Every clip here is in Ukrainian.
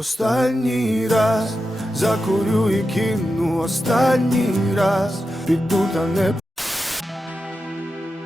Останній раз закурю і кину останній раз піду та не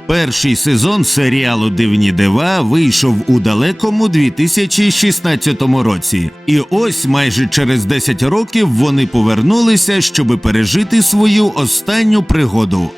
Перший сезон серіалу Дивні дива вийшов у далекому 2016 році. І ось майже через 10 років вони повернулися, щоб пережити свою останню пригоду.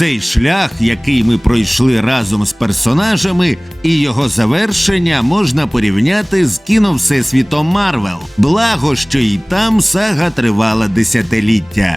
Цей шлях, який ми пройшли разом з персонажами, і його завершення можна порівняти з кіно Всесвітом Марвел. Благо, що і там сага тривала десятиліття.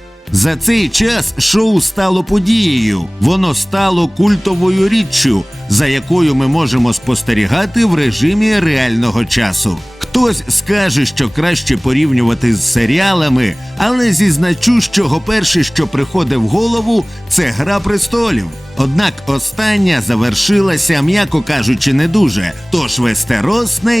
За цей час шоу стало подією, воно стало культовою річчю, за якою ми можемо спостерігати в режимі реального часу. Хтось скаже, що краще порівнювати з серіалами, але зізначу, що перше, що приходить в голову, це гра престолів. Однак остання завершилася, м'яко кажучи, не дуже. Тож Вестерос не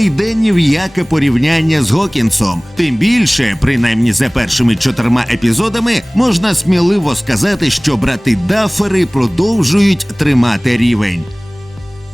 йде ні в яке порівняння з Гокінсом. Тим більше, принаймні за першими чотирма епізодами, можна сміливо сказати, що брати Дафери продовжують тримати рівень.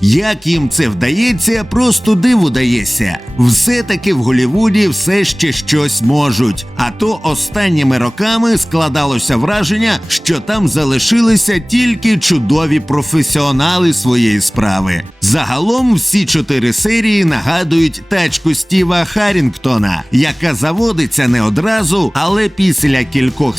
Як їм це вдається, просто диву дається. Все-таки в Голівуді все ще щось можуть. А то останніми роками складалося враження, що там залишилися тільки чудові професіонали своєї справи. Загалом всі чотири серії нагадують тачку Стіва Харрінгтона, яка заводиться не одразу, але після кількох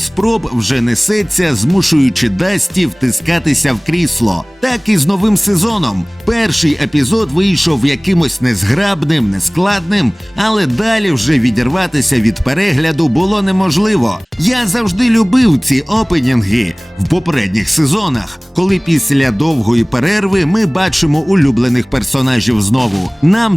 спроб вже несеться, змушуючи Дасті втискатися в крісло. Так і з новим сезоном. Перший епізод вийшов якимось незграбним, нескладним, але далі вже відірватися від перегляду було неможливо. Я завжди любив ці опенінги в попередніх сезонах, коли після довгої перерви ми бачимо улюблених персонажів знову. Нам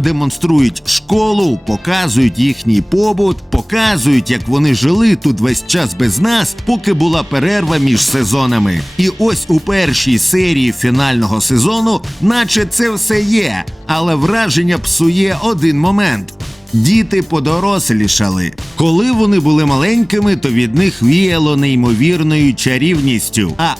демонструють школу, показують їхній побут, показують, як вони жили тут весь час без нас, поки була перерва між сезонами. І ось у першій серії фінального сезону, наче це все є, але враження псує один момент. Діти подорослішали. Коли вони були маленькими, то від них віяло неймовірною чарівністю, а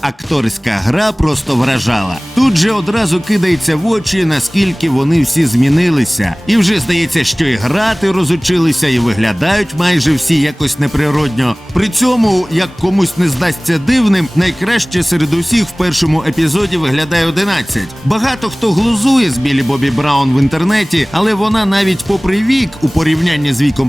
акторська гра просто вражала. Тут же одразу кидається в очі, наскільки вони всі змінилися, і вже здається, що і грати розучилися, і виглядають майже всі якось неприродньо. При цьому, як комусь не здасться дивним, найкраще серед усіх в першому епізоді виглядає 11. Багато хто глузує з Білі Бобі Браун в інтернеті, але вона навіть попри вік у порівнянні з віком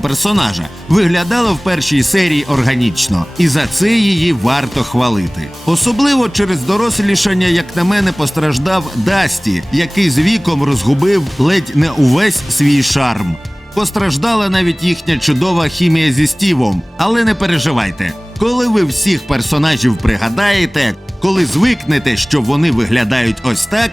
персонажа виглядала в першій серії органічно, і за це її варто хвалити. Особливо через дорослішання, як на мене, постраждав Дасті, який з віком розгубив ледь не увесь свій шарм. Постраждала навіть їхня чудова хімія зі Стівом, але не переживайте. Коли ви всіх персонажів пригадаєте, коли звикнете, що вони виглядають ось так,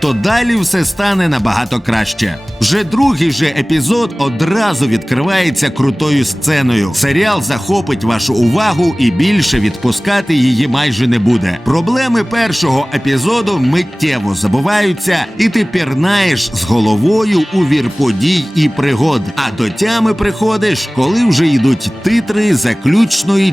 то далі все стане набагато краще. Вже другий же епізод одразу відкривається крутою сценою. Серіал захопить вашу увагу і більше відпускати її майже не буде. Проблеми першого епізоду миттєво забуваються, і ти пірнаєш з головою у вір подій і пригод. А до тями приходиш, коли вже йдуть титри заключної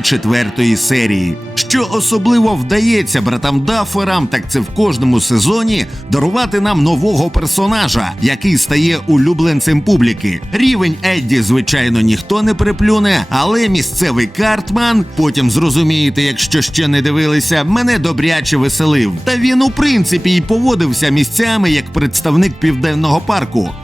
четвертої серії. Що особливо вдається братам Даферам, так це в кожному сезоні дарувати нам нового персонажа, який стає улюбленцем публіки. Рівень Едді, звичайно, ніхто не приплюне, але місцевий Картман, потім зрозумієте, якщо ще не дивилися, мене добряче веселив. Та він у принципі й поводився місцями як представник південного парку.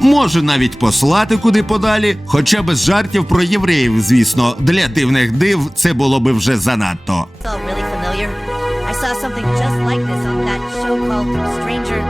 Може навіть послати куди подалі, хоча без жартів про євреїв, звісно, для дивних див це було би вже занадто. Familiar. I saw something just like this on that show called Stranger.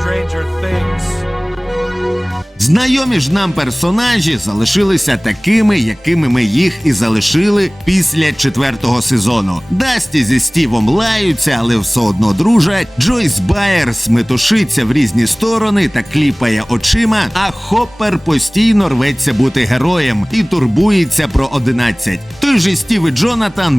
Stranger Things. Знайомі ж нам персонажі залишилися такими, якими ми їх і залишили після четвертого сезону. Дасті зі Стівом лаються, але все одно дружать. Джойс Байерс метушиться в різні сторони та кліпає очима. А Хоппер постійно рветься бути героєм і турбується про 11. Той же Стів і Джонатан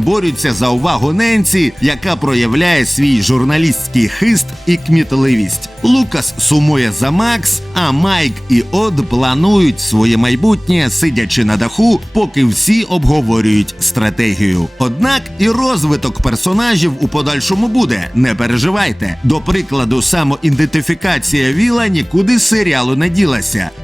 борються за увагу Ненсі, яка проявляє свій журналістський хист і кмітливість. Лукас сумує за Макс, а Майк і от планують своє майбутнє, сидячи на даху, поки всі обговорюють стратегію. Однак і розвиток персонажів у подальшому буде. Не переживайте. До прикладу, самоідентифікація Віла нікуди з серіалу не ділася.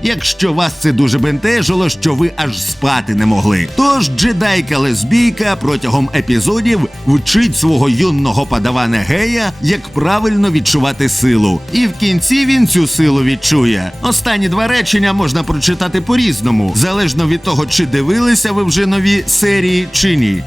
Якщо вас це дуже бентежило, що ви аж спати не могли. Тож джедайка лесбійка протягом епізодів вчить свого юного падавана гея, як правильно відчувати силу. І в кінці він цю силу відчує. Останні два речення можна прочитати по-різному, залежно від того, чи дивилися ви вже нові серії чи ні.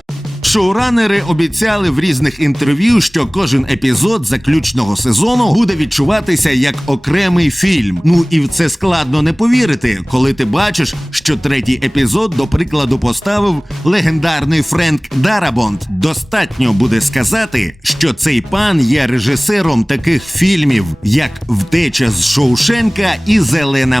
Шоуранери обіцяли в різних інтерв'ю, що кожен епізод заключного сезону буде відчуватися як окремий фільм. Ну і в це складно не повірити, коли ти бачиш, що третій епізод, до прикладу, поставив легендарний Френк Дарабонд. Достатньо буде сказати, що цей пан є режисером таких фільмів, як Втеча з Шоушенка і Зелена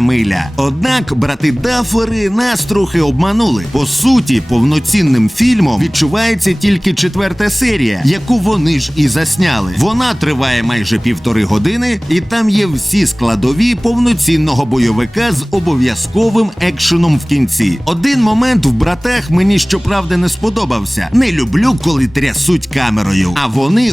миля. Однак брати Даффери нас трохи обманули. По суті, повноцінним фільмом відчувається тільки четверта серія, яку вони ж і засняли. Вона триває майже півтори години, і там є всі складові повноцінного бойовика з обов'язковим екшеном в кінці. Один момент в братах мені щоправда не сподобався. Не люблю, коли трясуть камерою. А вони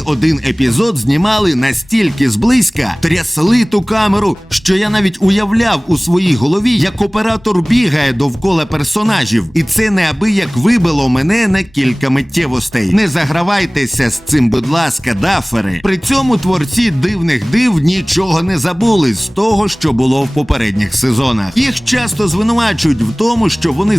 один епізод знімали настільки зблизька, трясли ту камеру, що я навіть уявляв у своїй голові, як оператор бігає довкола персонажів, і це неабияк вибило мене на кілька миттєвостей. Не загравайтеся з цим, будь ласка, дафери. При цьому творці дивних див нічого не забули з того, що було в попередніх сезонах. Їх часто звинувачують в тому, що вони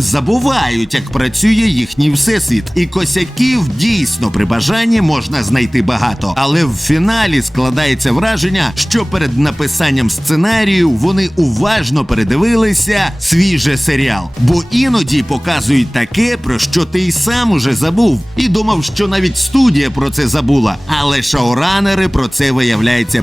забувають, як працює їхній всесвіт, і косяків дійсно при бажанні можна знайти багато. Але в фіналі складається враження, що перед написанням сценарію вони уважно передивилися свій же серіал, бо іноді показують таке, про що ти й сам уже забув, і думав, що навіть студія про це забула. Але шоуранери про це виявляється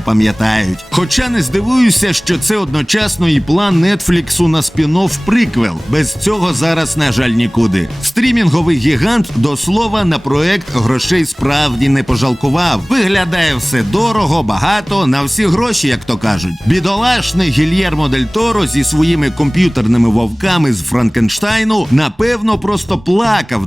пам'ятають. Хоча не здивуюся, що це одночасно і план Нетфліксу на спін-офф приквел. Без цього зараз, на жаль, нікуди. Стрімінговий гігант до слова на проект грошей справді не пожалкував. Виглядає все дорого, багато, на всі гроші, як то кажуть. Бідолашний Гільєрмо Дель Торо зі своїми комп'ютерними вовками з Франкенштайну напевно просто плакав,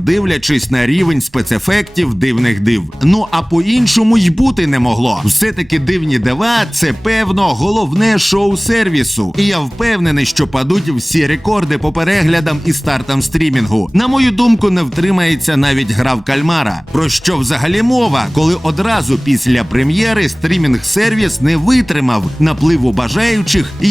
дивлячись на рівень спецефектів дивних див. Ну а по-іншому й бути не могло. Все-таки дивні дива це певно головне шоу сервісу. І я впевнений, що падуть всі рекорди по переглядам і стартам стрімінгу. На мою думку, не втримається навіть гра в кальмара. Про що взагалі мова, коли одразу після прем'єри стрімінг сервіс не витримав напливу бажаючих і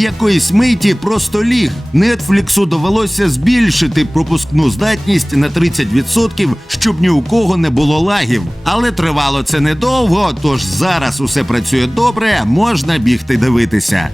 якоїсь миті просто ліг. Нетфліксу довелося збільшити пропускну здатність на 30%, щоб ні у кого не було лагів. Але тривало це недовго, тож зараз усе працює добре, можна бігти дивитися.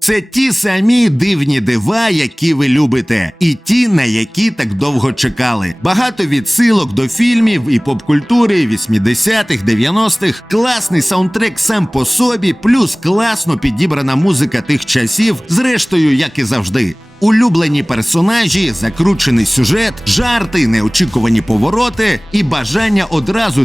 Це ті самі дивні дива, які ви любите, і ті, на які так довго чекали. Багато відсилок до фільмів і попкультури 80-х, 90-х, класний саундтрек сам по собі, плюс класно підібрана музика тих часів, зрештою, як і завжди. Улюблені персонажі, закручений сюжет, жарти, неочікувані повороти і бажання одразу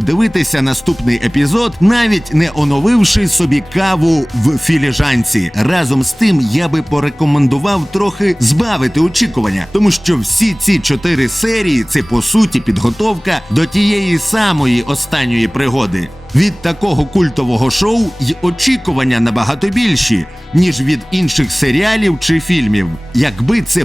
дивитися наступний епізод, навіть не оновивши собі каву в філіжанці. Разом з тим я би порекомендував трохи збавити очікування, тому що всі ці чотири серії це по суті підготовка до тієї самої останньої пригоди. Від такого культового шоу й очікування набагато більші, ніж від інших серіалів чи фільмів. Якби це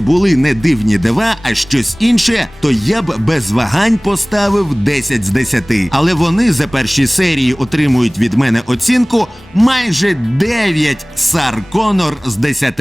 були не дивні дива, а щось інше, то я б без вагань поставив 10 з 10. Але вони за перші серії отримують від мене оцінку майже 9 Сар Конор з 10.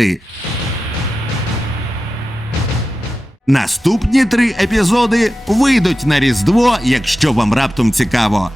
Наступні три епізоди вийдуть на Різдво, якщо вам раптом цікаво.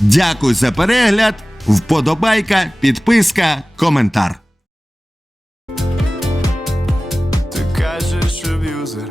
Дякую за перегляд, вподобайка, підписка, коментар. Ти кажеш аб'юзер,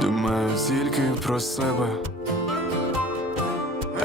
думаю тільки про себе.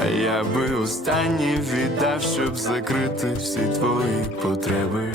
А я би останній віддав, щоб закрити всі твої потреби.